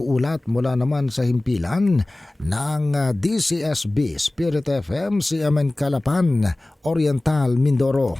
ulat mula naman sa himpilan ng ah, DCSB, Spirit FM, CMN Calapan, Oriental, Mindoro.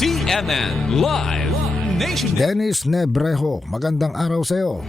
CNN Live Nation Dennis Nebrejo, magandang araw sa iyo.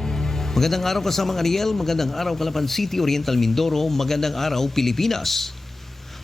Magandang araw kasamang Ariel, magandang araw Calapan City, Oriental Mindoro, magandang araw Pilipinas.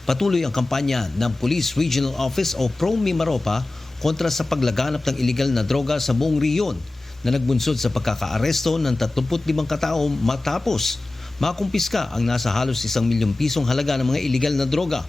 Patuloy ang kampanya ng Police Regional Office o PROMI Maropa kontra sa paglaganap ng iligal na droga sa buong riyon na nagbunsod sa pagkakaaresto ng 35 katao matapos makumpiska ang nasa halos isang milyong pisong halaga ng mga iligal na droga.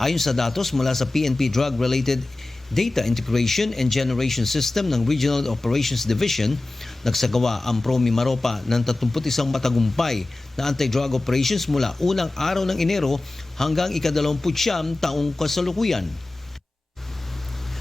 Ayon sa datos mula sa PNP Drug Related Data Integration and Generation System ng Regional Operations Division, nagsagawa ang Promi Maropa ng 31 matagumpay na anti-drug operations mula unang araw ng Enero hanggang ikadalawamputsyam taong kasalukuyan.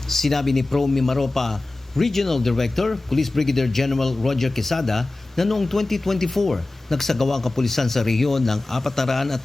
Sinabi ni Promi Maropa Regional Director, Police Brigadier General Roger Quesada na noong 2024 nagsagawa ang kapulisan sa rehiyon ng 402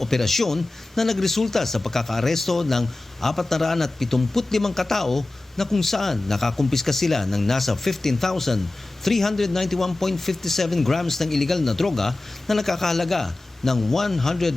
operasyon na nagresulta sa pagkakaaresto ng 475 katao na kung saan nakakumpiska sila ng nasa 15,391.57 grams ng illegal na droga na nakakahalaga ng 101.6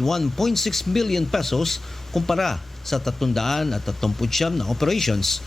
million pesos kumpara sa 339 na operations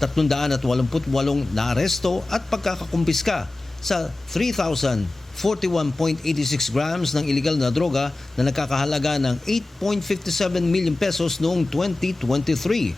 388 na aresto at pagkakakumpiska sa 3,041.86 grams ng illegal na droga na nakakahalaga ng 8.57 million pesos noong 2023.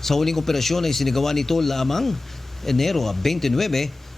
Sa huling operasyon ay sinigawa nito lamang Enero 29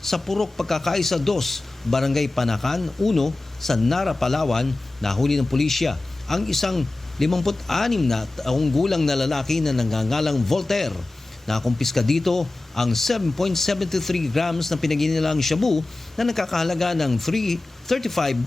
sa Purok Pagkakaisa 2, Barangay Panakan 1 sa Nara, Palawan, nahuli ng pulisya ang isang 56 na taong gulang na lalaki na nangangalang Voltaire. Nakumpiska dito ang 7.73 grams na pinaginilang shabu na nakakahalaga ng 335,000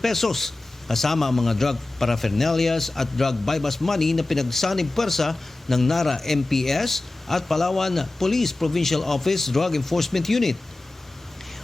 pesos kasama ang mga drug paraphernalias at drug bypass money na pinagsanib pwersa ng NARA MPS at Palawan Police Provincial Office Drug Enforcement Unit.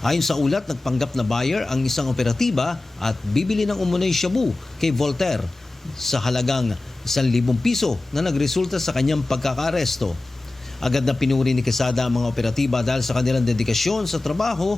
Ayon sa ulat, nagpanggap na buyer ang isang operatiba at bibili ng umunay shabu kay Voltaire sa halagang 1,000 piso na nagresulta sa kanyang pagkakaresto. Agad na pinuri ni Quesada ang mga operatiba dahil sa kanilang dedikasyon sa trabaho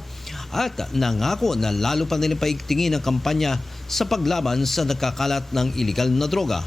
at nangako na lalo pa nilang paigtingin ang kampanya sa paglaban sa nakakalat ng iligal na droga.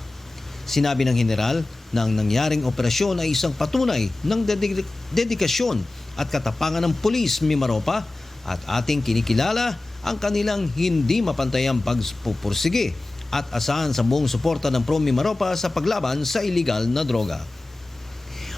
Sinabi ng general na ang nangyaring operasyon ay isang patunay ng dedi- dedikasyon at katapangan ng pulis Mimaropa at ating kinikilala ang kanilang hindi mapantayang pagpupursige at asahan sa buong suporta ng Pro Mimaropa sa paglaban sa iligal na droga.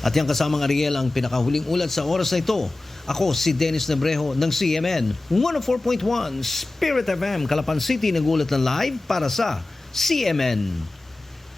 At yung kasamang Ariel ang pinakahuling ulat sa oras na ito. Ako si Dennis Nebrejo ng CMN 104.1 Spirit FM Calapan City nagulat na live para sa CMN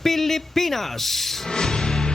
Pilipinas.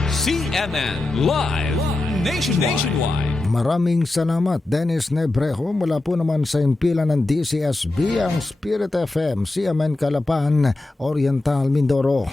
CNN Live Nation Nationwide Maraming salamat Dennis Nebrejo mula po naman sa impilan ng DCSB ang Spirit FM, CMN Calapan, Oriental, Mindoro.